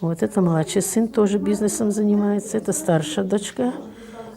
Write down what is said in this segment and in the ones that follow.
Вот это младший сын тоже бизнесом занимается. Это старшая дочка.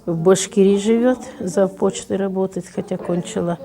В Башкирии живет, за почтой работает, хотя кончила.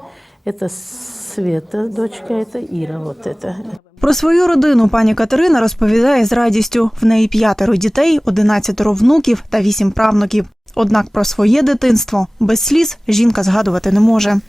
Это Света, дочка, это Ира, вот это. Про свою родину пані Катерина розповідає з радістю. В неї п'ятеро дітей, одинадцятеро внуків та вісім правнуків. Однак про своє дитинство без сліз жінка згадувати не може.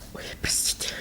Простите.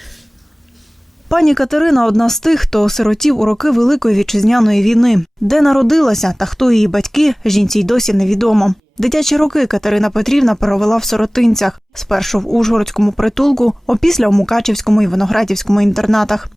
Пані Катерина одна з тих, хто осиротів у роки Великої вітчизняної війни. Де народилася та хто її батьки, жінці й досі невідомо. Дитячі роки Катерина Петрівна провела в сиротинцях. Спершу в Ужгородському притулку, опісля у Мукачівському і Виноградівському інтернатах.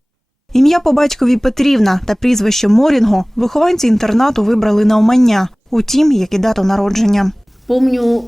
Ім'я по батькові Петрівна та прізвище Морінго вихованці інтернату вибрали на омання, утім, як і дату народження. Помню,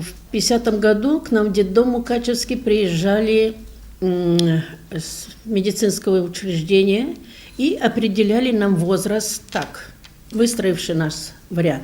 в 50 году к нам в детдом Мукачевский приезжали м, с медицинского учреждения и определяли нам возраст так, выстроивши нас в ряд.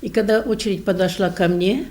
И когда очередь подошла ко мне,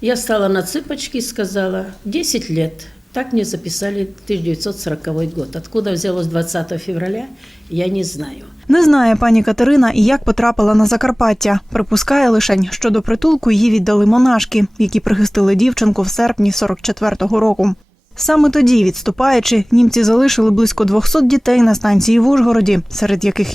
я стала на цыпочки и сказала 10 лет. Так мне записали 1940 год. Откуда взялось 20 февраля, я не знаю. Не знає пані Катерина і як потрапила на Закарпаття. Припускає лишень, що до притулку її віддали монашки, які прихистили дівчинку в серпні 44-го року. Саме тоді, відступаючи, німці залишили близько 200 дітей на станції в Ужгороді, серед яких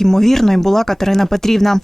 ймовірно й була Катерина Петрівна.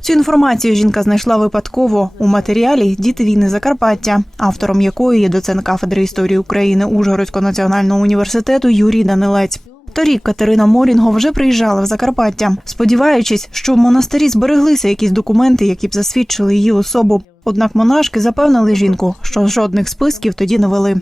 Цю інформацію жінка знайшла випадково у матеріалі Діти війни Закарпаття, автором якої є доцент кафедри історії України Ужгородського національного університету Юрій Данилець. Торік Катерина Морінго вже приїжджала в Закарпаття, сподіваючись, що в монастирі збереглися якісь документи, які б засвідчили її особу. Однак монашки запевнили жінку, що жодних списків тоді не вели.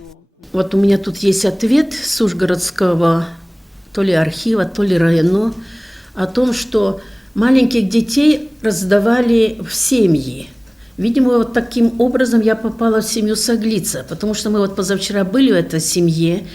Вот у меня тут есть ответ с Ужгородского то ли архива, то ли районо о том, что маленьких детей раздавали в семьи. Видимо, вот таким образом я попала в семью Саглица, потому что мы вот позавчера были в этой семье,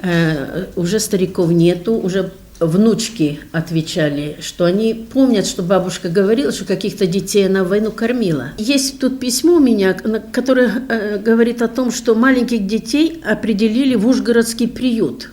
э, уже стариков нету, уже внучки отвечали, что они помнят, что бабушка говорила, что каких-то детей она в войну кормила. Есть тут письмо у меня, которое э, говорит о том, что маленьких детей определили в Ужгородский приют.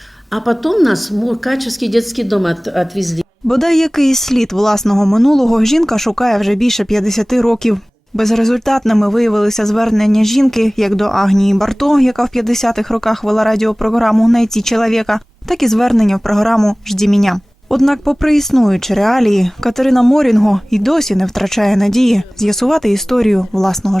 А потом нас в Мукачевский детский дом от- отвезли. Бодай якийсь слід власного минулого жінка шукає вже більше 50 років. Безрезультатними виявилися звернення жінки як до Агнії Барто, яка в 50-х роках вела радіопрограму «Найти чоловіка», так і звернення в програму «Жді мене». Однак, попри існуючі реалії, Катерина Морінго і досі не втрачає надії з'ясувати історію власного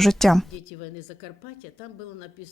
життя.